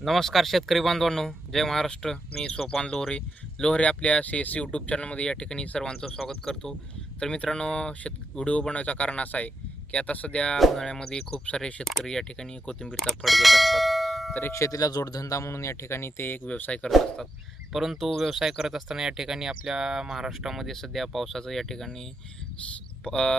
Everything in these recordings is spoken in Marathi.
नमस्कार शेतकरी बांधवांनो जय महाराष्ट्र मी सोपान लोहरे. लोहरे आपल्या सी एस सी यूट्यूब चॅनलमध्ये या ठिकाणी सर्वांचं स्वागत करतो. तर मित्रांनो शेत व्हिडिओ बनवायचं कारण असं आहे की आता सध्या उन्हाळ्यामध्ये खूप सारे शेतकरी या ठिकाणी कोथिंबीरचा फळ घेत असतात. तर एक शेतीला जोडधंदा म्हणून या ठिकाणी ते एक व्यवसाय करत असतात. परंतु व्यवसाय करत असताना या ठिकाणी आपल्या महाराष्ट्रामध्ये सध्या पावसाचं या ठिकाणी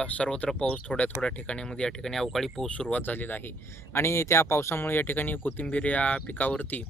सर्वत्र पाऊस थोड्या थोड्या ठिकाणीमध्ये म्हणजे या ठिकाणी अवकाळी पाऊस सुरुवात झालेला आहे. आणि त्या पावसामुळे या ठिकाणी कोथिंबीर या पिकावरती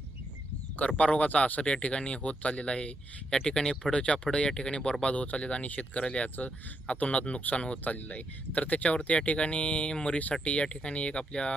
कर्पारोगाचा असर या ठिकाणी होत चाललेला आहे. या ठिकाणी फळच्या फळं या ठिकाणी बर्बाद होत चाललेत आणि शेतकऱ्याला याचं आतोनात नुकसान होत चाललेलं आहे. तर त्याच्यावरती या ठिकाणी मरीसाठी या ठिकाणी एक आपल्या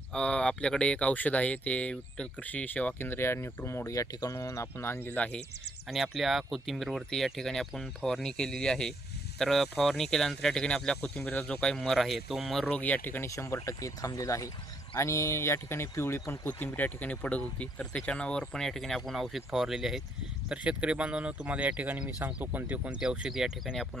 आपल्याकडे एक औषध आहे ते विठ्ठल कृषी सेवा केंद्र या न्यूट्रोमोड या ठिकाणून आपण आणलेलं आहे. आणि आपल्या कोथिंबीरवरती या ठिकाणी आपण फवारणी केलेली आहे. तर फवारणी केल्यानंतर या ठिकाणी आपल्या कोथिंबीरचा जो काही मर आहे तो मर रोग या ठिकाणी शंभर टक्के थांबलेला आहे आणि या ठिकाणी पिवळी पण कोथिंबीर या ठिकाणी पडत होती तर त्याच्यावर पण या ठिकाणी आपण औषध फवारलेले आहेत तर शेतकरी बांधवांनो तुम्हाला या ठिकाणी मी सांगतो कोणते कोणते औषध या ठिकाणी आपण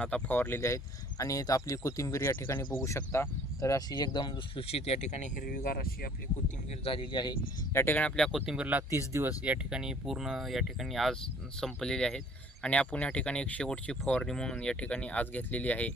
आता फवारलेले आहेत आणि आपली कोथिंबीर या ठिकाणी बघू शकता तर अशी एकदम सुशित या ठिकाणी हिरवीगार अशी आपली कोथिंबीर झालेली आहे या ठिकाणी आपल्या कोथिंबीरला तीस दिवस या ठिकाणी पूर्ण या ठिकाणी आज संपलेले आहेत आणि आपण या ठिकाणी एक शेवटची फवारणी म्हणून या ठिकाणी आज घेतलेली आहे.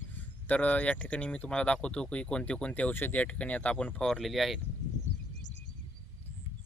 तर या ठिकाणी मी तुम्हाला दाखवतो की कोणते कोणते औषध या ठिकाणी आता आपण फवारलेली आहेत.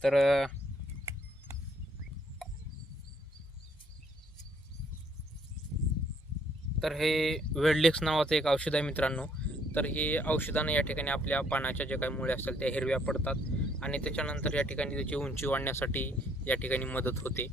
तर तर हे वेडलेक्स नावाचं एक औषध आहे मित्रांनो. तर हे औषधानं या ठिकाणी आपल्या पानाच्या जे काही मुळे असतात त्या हिरव्या पडतात आणि त्याच्यानंतर या ठिकाणी त्याची उंची वाढण्यासाठी या ठिकाणी मदत होते.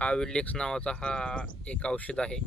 हा विल्डेक्स नावाचा हा एक औषध आहे.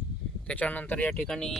त्याच्यानंतर या ठिकाणी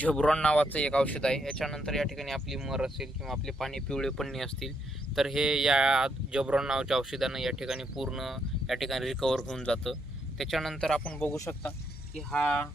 झबरॉन नावाचं एक औषध आहे. याच्यानंतर या ठिकाणी आपली मर असेल किंवा आपले पाणी पिवळे पडणे असतील तर हे या जब्रॉन नावाच्या औषधानं या ठिकाणी पूर्ण या ठिकाणी रिकवर होऊन जातं. त्याच्यानंतर आपण बघू शकता की हा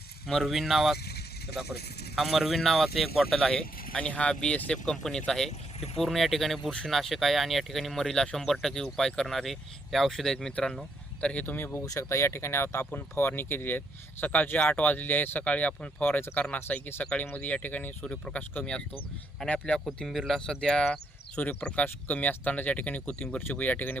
मरविन नावाचा दाखवतो. हा मरविन नावाचं एक बॉटल आहे आणि हा बी एस एफ कंपनीचा आहे. हे पूर्ण या ठिकाणी बुरशीनाशक आहे आणि या ठिकाणी मरीला शंभर टक्के उपाय करणारे हे औषध आहेत मित्रांनो. तर हे तुम्ही बघू शकता या ठिकाणी आता आपण फवारणी केलेली आहे सकाळचे आठ वाजली आहे सकाळी आपण फवारायचं कारण असं आहे की सकाळीमध्ये या ठिकाणी सूर्यप्रकाश कमी असतो आणि आपल्या कोथिंबीरला सध्या सूर्यप्रकाश कमी असतानाच या ठिकाणी कोथिंबीरची या ठिकाणी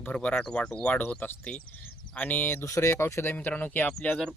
भरभराट वाढ वाढ होत असते. आणि दुसरं एक औषध आहे मित्रांनो की आपल्या जर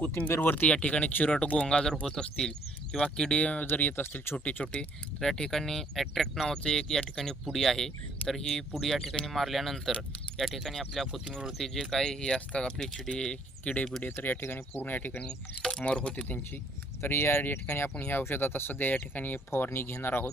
कोथिंबीरवरती या ठिकाणी चिरट गोंगा जर होत असतील किंवा किडे जर येत असतील छोटे छोटे तर या ठिकाणी ॲट्रॅक्ट नावाचं एक या ठिकाणी पुडी आहे. तर ही पुडी या ठिकाणी मारल्यानंतर या ठिकाणी आपल्या कोथिंबीरवरती जे काही हे असतात आपले चिडे किडे बिडे तर या ठिकाणी पूर्ण या ठिकाणी मर होते त्यांची. तर या या ठिकाणी आपण ह्या औषध आता सध्या या ठिकाणी फवारणी घेणार आहोत.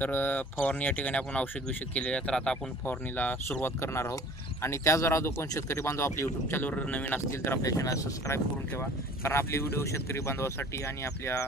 तर फवारणी या ठिकाणी आपण औषध विषध केलेलं आहे तर आता आपण फवारणीला सुरुवात करणार आहोत. आणि त्या जरा जो कोण शेतकरी बांधव आपल्या यूट्यूब चॅनलवर नवीन असतील तर आपल्या चॅनल सबस्क्राईब करून ठेवा. कारण आपले व्हिडिओ शेतकरी बांधवासाठी आणि आपल्या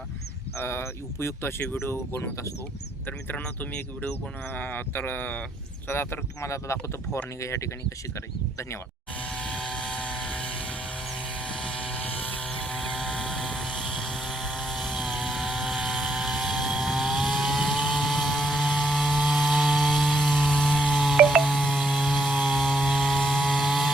उपयुक्त असे व्हिडिओ बनवत असतो. तर मित्रांनो तुम्ही एक व्हिडिओ बन तर सदा तर तुम्हाला आता दाखवतो फवारणी या ठिकाणी कशी करायची. धन्यवाद.